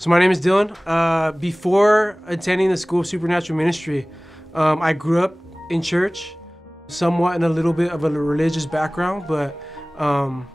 So my name is Dylan. Uh, before attending the School of Supernatural Ministry, um, I grew up in church, somewhat in a little bit of a religious background, but um,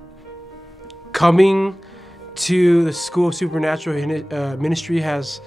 coming to the School of Supernatural uh, Ministry has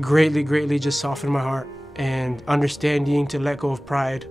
greatly, greatly just softened my heart and understanding to let go of pride,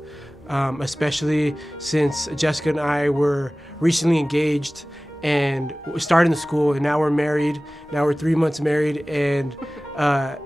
um, especially since Jessica and I were recently engaged and starting the school and now we're married. Now we're three months married and uh,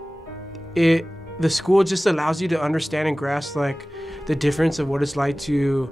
it the school just allows you to understand and grasp like the difference of what it's like to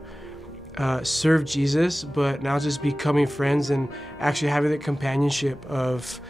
uh, serve jesus but now just becoming friends and actually having the companionship of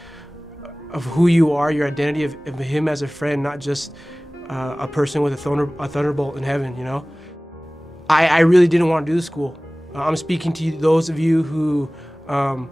of who you are your identity of, of him as a friend not just uh, a person with a, thunder, a thunderbolt in heaven you know? I, I really didn't want to do the school. I'm speaking to those of you who um,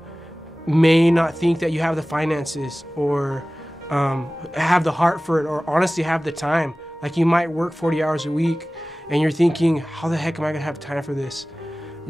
may not think that you have the finances or um, have the heart for it or honestly have the time. Like you might work 40 hours a week and you're thinking, how the heck am I gonna have time for this?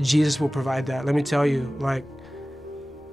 Jesus will provide that. Let me tell you, like,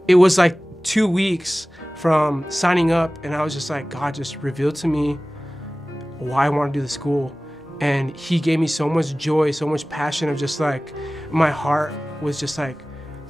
it was like two weeks from signing up and I was just like, God just revealed to me why I want to do the school. And he gave me so much joy, so much passion of just like, my heart was just like,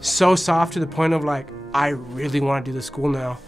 so soft to the point of like, I really want to do the school now.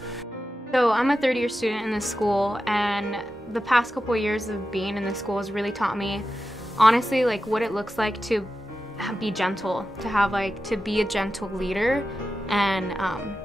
So I'm a third year student in this school and the past couple of years of being in this school has really taught me honestly like what it looks like to be gentle, to have like to be a gentle leader. And um,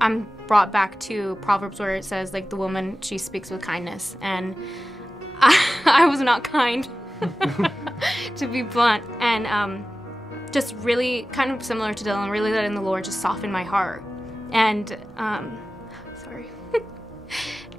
I'm brought back to Proverbs where it says like the woman she speaks with kindness. And I, I was not kind to be blunt. And um, just really kind of similar to Dylan, really letting the Lord just soften my heart. And, um, sorry.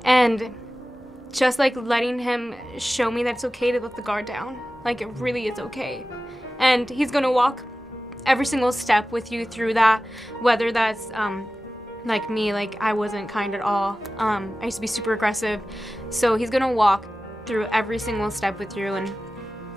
and just like letting Him show me that it's okay to let the guard down. Like it really is okay. And He's gonna walk every single step with you through that, whether that's, um, like me, like I wasn't kind at all. Um, I used to be super aggressive. So He's gonna walk through every single step with you and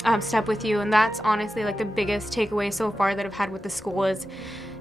um, step with you. And that's honestly like the biggest takeaway so far that I've had with the school is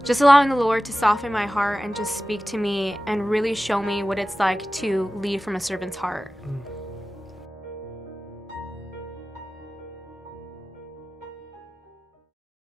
just allowing the Lord to soften my heart and just speak to me and really show me what it's like to lead from a servant's heart. Mm.